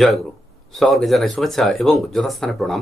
জয়গুরু। সকলকে জানাই শুভেচ্ছা এবং যথাস্থানে প্রণাম।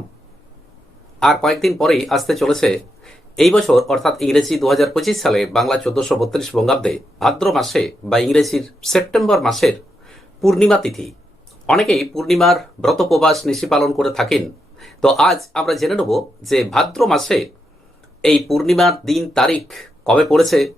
আর কয়েকদিন পরেই আসতে চলেছে এই বছর, অর্থাৎ ইংরেজি দু হাজার পঁচিশ সালে বাংলা চোদ্দশো বত্রিশ বঙ্গাব্দে ভাদ্র মাসে বা ইংরেজির সেপ্টেম্বর মাসের পূর্ণিমা তিথি। অনেকেই পূর্ণিমার ব্রত ব্রতোপবাস নিশি পালন করে থাকেন। তো আজ আমরা জেনে নেব যে ভাদ্র মাসে এই পূর্ণিমার দিন তারিখ কবে পড়েছে,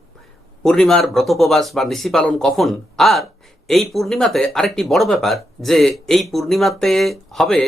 পূর্ণিমার ব্রতোপবাস বা নিশি পালন কখন, আর এই পূর্ণিমাতে আরেকটি বড় ব্যাপার যে এই পূর্ণিমাতে হবে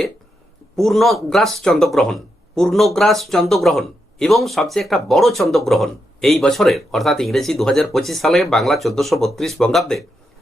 পূর্ণগ্রাস চন্দ্রগ্রহণ পূর্ণগ্রাস চন্দ্রগ্রহণ এবং সবচেয়ে একটা বড় চন্দ্রগ্রহণ এই বছরের, অর্থাৎ ইংরেজি দু হাজার পঁচিশ সালে বাংলা চোদ্দশো বত্রিশ বঙ্গাব্দে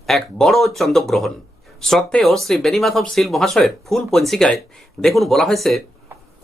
এক বড় চন্দ্রগ্রহণ। সত্ত্বেও শ্রী বেনিমাধব শীল মহাশয়ের ফুল পঞ্চিকায় দেখুন বলা হয়েছে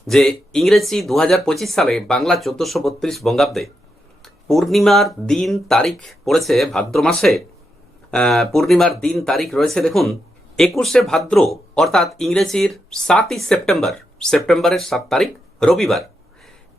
যে ইংরেজি দু হাজার পঁচিশ সালে বাংলা চোদ্দশো বত্রিশ বঙ্গাব্দে পূর্ণিমার দিন তারিখ পড়েছে ভাদ্র মাসে পূর্ণিমার দিন তারিখ রয়েছে, দেখুন, একুশে ভাদ্র, অর্থাৎ ইংরেজির সাতই সেপ্টেম্বর, সেপ্টেম্বরের সাত তারিখ, রবিবার।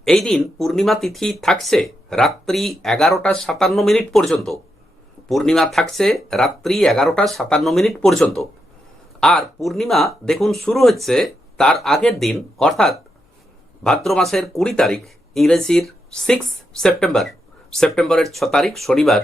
এই দিন পূর্ণিমা তিথি থাকছে রাত্রি এগারোটা সাতান্ন মিনিট পর্যন্ত। পূর্ণিমা থাকছে রাত্রি এগারোটা সাতান্ন মিনিট পর্যন্ত। আর পূর্ণিমা, দেখুন, শুরু হচ্ছে তার আগের দিন, অর্থাৎ ভাদ্র মাসের কুড়ি তারিখ, ইংরেজির সিক্স সেপ্টেম্বর, সেপ্টেম্বরের ছ তারিখ, শনিবার।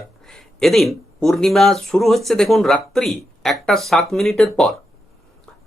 এদিন পূর্ণিমা শুরু হচ্ছে দেখুন রাত্রি একটা সাত মিনিটের পর।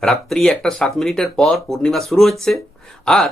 রাত্রি একটা সাত মিনিটের পর পূর্ণিমা শুরু হচ্ছে আর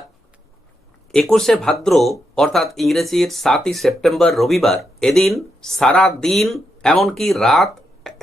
একুশে ভাদ্র অর্থাৎ ইংরেজির সাতই সেপ্টেম্বর রবিবার এদিন সারা দিন এমনকি রাত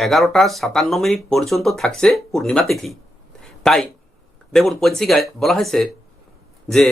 এগারোটা সাতান্ন মিনিট পর্যন্ত থাকছে পূর্ণিমা তিথি। তাই দেখুন পঞ্জিকায় বলা হয়েছে যে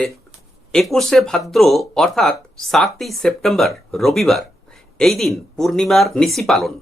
একুশে ভাদ্র অর্থাৎ সাতই সেপ্টেম্বর রবিবার এই দিন পূর্ণিমার নিশি পালন।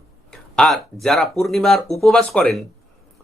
আর যারা পূর্ণিমার উপবাস করেন,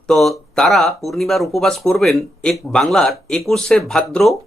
তো তারা পূর্ণিমার উপবাস করবেন এক বাংলার একুশে ভাদ্র,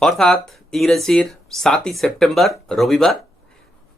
অর্থাৎ ইংরেজির সাতই সেপ্টেম্বর, রবিবার।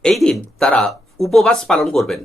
এই দিন তারা উপবাস পালন করবেন।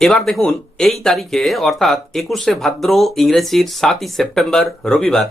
এবার দেখুন, এই তারিখে, অর্থাৎ একুশে ভাদ্র, ইংরেজির সাতই সেপ্টেম্বর, রবিবার,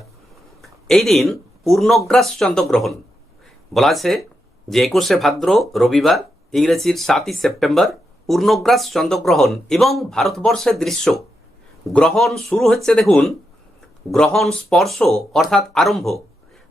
এই দিন পূর্ণগ্রাস চন্দ্রগ্রহণ। বলা আছে যে একুশে ভাদ্র, রবিবার, ইংরেজির সাতই সেপ্টেম্বর পূর্ণগ্রাস চন্দ্রগ্রহণ এবং ভারতবর্ষের দৃশ্য। গ্রহণ শুরু হচ্ছে দেখুন, গ্রহণ স্পর্শ অর্থাৎ আরম্ভ,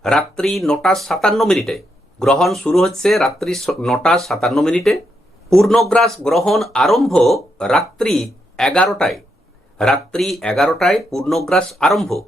রাত্রি নটা সাতান্ন মিনিটে। গ্রহণ শুরু হচ্ছে রাত্রি নটা সাতান্ন মিনিটে। পূর্ণগ্রাস গ্রহণ আরম্ভ রাত্রি এগারোটায়। রাত্রি এগারোটায় পূর্ণগ্রাস আরম্ভ।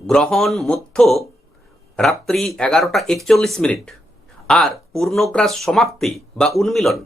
গ্রহণ মধ্য রাত্রি এগারোটা একচল্লিশ মিনিট। আর পূর্ণগ্রাস সমাপ্তি বা উন্মিলন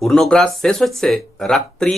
পূর্ণগ্রাস শেষ হচ্ছে রাত্রি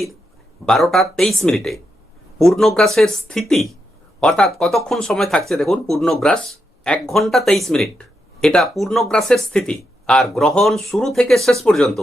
বারোটা তেইশ মিনিটে। পূর্ণগ্রাসের স্থিতি, অর্থাৎ কতক্ষণ সময় থাকছে দেখুন, পূর্ণগ্রাস এক ঘণ্টা তেইশ মিনিট। এটা পূর্ণগ্রাসের স্থিতি আর গ্রহণ শুরু থেকে শেষ পর্যন্ত।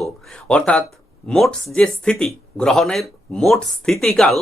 অর্থাৎ মোট যে স্থিতি, গ্রহণের মোট স্থিতিকাল,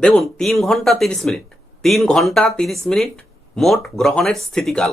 দেখুন, তিন ঘণ্টা তিরিশ মিনিট। তিন ঘণ্টা তিরিশ মিনিট মোট গ্রহণের স্থিতিকাল।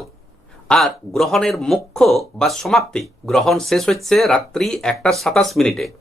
আর গ্রহণের মুখ্য বা সমাপ্তি, গ্রহণ শেষ হচ্ছে রাত্রি একটা সাতাশ মিনিটে।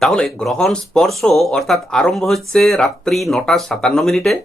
তাহলে গ্রহণ স্পর্শ অর্থাৎ আরম্ভ হচ্ছে রাত্রি নটা সাতান্ন মিনিটে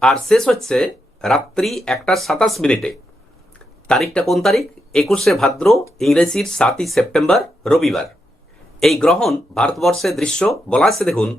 আর শেষ হচ্ছে রাত্রি একটা সাতাশ মিনিটে। তারিখটা কোন তারিখ? একুশে ভাদ্র, ইংরেজির সাতই সেপ্টেম্বর, রবিবার। এই গ্রহণ ভারতবর্ষের দৃশ্য। বলা আছে দেখুন,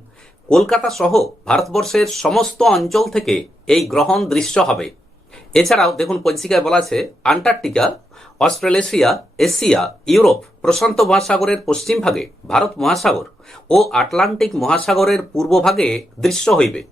কলকাতা সহ ভারতবর্ষের সমস্ত অঞ্চল থেকে এই গ্রহণ দৃশ্য হবে। এছাড়াও দেখুন পঞ্জিকায় বলা আছে, আন্টার্কটিকা, অস্ট্রেলেশিয়া, এশিয়া, ইউরোপ, প্রশান্ত মহাসাগরের পশ্চিম ভাগে ভারত মহাসাগর ও আটলান্টিক মহাসাগরের পূর্বভাগে দৃশ্য হইবে।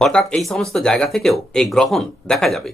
অর্থাৎ এই সমস্ত জায়গা থেকেও এই গ্রহণ দেখা যাবে।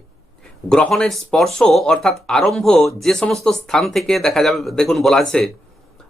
গ্রহণের স্পর্শ অর্থাৎ আরম্ভ যে সমস্ত স্থান থেকে দেখা যাবে, দেখুন বলা আছে,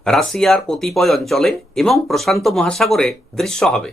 রাশিয়ার কতিপয় অঞ্চলে এবং প্রশান্ত মহাসাগরে দৃশ্য হবে।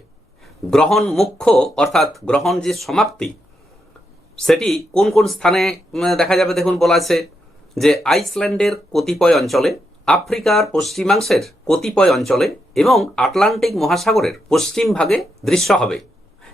গ্রহণ মুখ্য অর্থাৎ গ্রহণ যে সমাপ্তি সেটি কোন কোন স্থানে দেখা যাবে দেখুন বলা আছে যে আইসল্যান্ডের কতিপয় অঞ্চলে, আফ্রিকার পশ্চিমাংশের কতিপয় অঞ্চলে এবং আটলান্টিক মহাসাগরের পশ্চিম ভাগে দৃশ্য হবে।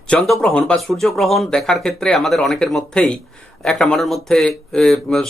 চন্দ্রগ্রহণ বা সূর্যগ্রহণ দেখার ক্ষেত্রে আমাদের অনেকের মধ্যেই একটা মনের মধ্যে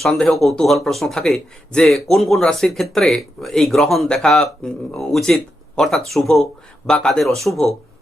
সন্দেহ, কৌতূহল, প্রশ্ন থাকে যে কোন কোন রাশির ক্ষেত্রে এই গ্রহণ দেখা উচিত, অর্থাৎ শুভ বা কাদের অশুভ।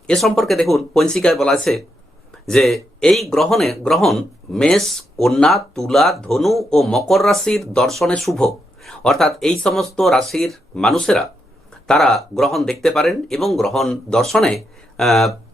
এ সম্পর্কে দেখুন, পঞ্জিকায় বলা আছে যে এই গ্রহণে, গ্রহণ মেষ, কন্যা, তুলা, ধনু ও মকর রাশির দর্শনে শুভ। অর্থাৎ এই সমস্ত রাশির মানুষেরা, তারা গ্রহণ দেখতে পারেন এবং গ্রহণ দর্শনে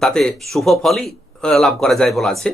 তাতে শুভ ফলই লাভ করা যায় বলা আছে।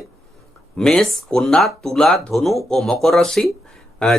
মেষ, কন্যা, তুলা, ধনু ও মকর রাশি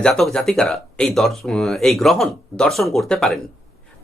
জাতক জাতিকারা এই এই গ্রহণ দর্শন করতে পারেন।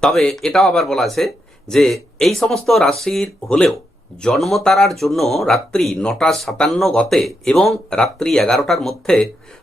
তবে এটাও আবার বলা আছে যে এই সমস্ত রাশির হলেও জন্ম তারার জন্য রাত্রি নটা সাতান্ন গতে এবং রাত্রি এগারোটার মধ্যে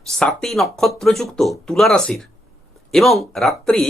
সাতি নক্ষত্রযুক্ত তুলা রাশির এবং রাত্রি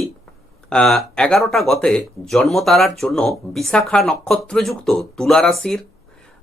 এগারোটা গতে জন্ম তারার জন্য বিশাখা নক্ষত্রযুক্ত তুলা রাশির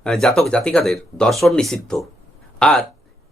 জাতক জাতিকাদের দর্শন নিষিদ্ধ। আর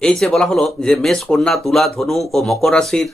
এই যে বলা হলো যে মেষ, কন্যা, তুলা, ধনু ও মকর রাশির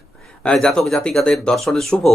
জাতক জাতিকাদের দর্শনে শুভ,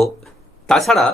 তাছাড়া,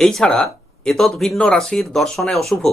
এই ছাড়া এতদ ভিন্ন রাশির দর্শনে অশুভ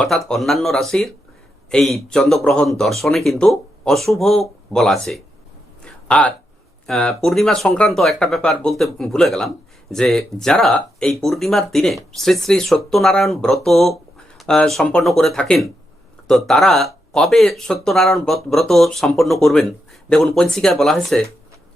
অর্থাৎ অন্যান্য রাশির এই চন্দ্রগ্রহণ দর্শনে কিন্তু অশুভ বলা আছে। আর পূর্ণিমা সংক্রান্ত একটা ব্যাপার বলতে ভুলে গেলাম যে যারা এই পূর্ণিমার দিনে শ্রী শ্রী সত্যনারায়ণ ব্রত সম্পন্ন করে থাকেন, তো তারা কবে সত্যনারায়ণ ব্রত- ব্রত সম্পন্ন করবেন? দেখুন পঞ্চিকায় বলা হয়েছে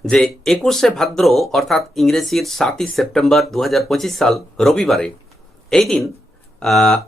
যে একুশে ভাদ্র, অর্থাৎ ইংরেজির সাতই সেপ্টেম্বর দু হাজার পঁচিশ সাল রবিবারে, এই দিন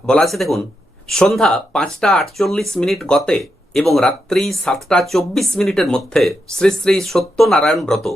বলা আছে, দেখুন সন্ধ্যা পাঁচটা আটচল্লিশ মিনিট গতে এবং রাত্রি সাতটা চব্বিশ মিনিটের মধ্যে শ্রী শ্রী সত্যনারায়ণ ব্রত।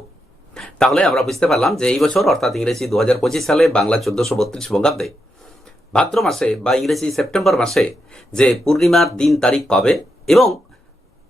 তাহলে আমরা বুঝতে পারলাম যে এই বছর, অর্থাৎ ইংরেজি দু হাজার পঁচিশ সালে বাংলা চোদ্দশো বত্রিশ বঙ্গাব্দে, ভাদ্র মাসে বা ইংরেজি সেপ্টেম্বর মাসে যে পূর্ণিমার দিন তারিখ কবে এবং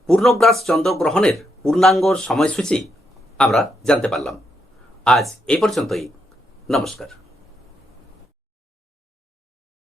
পূর্ণগ্রাস চন্দ্রগ্রহণের পূর্ণাঙ্গ সময়সূচি আমরা জানতে পারলাম। আজ এই পর্যন্তই। নমস্কার।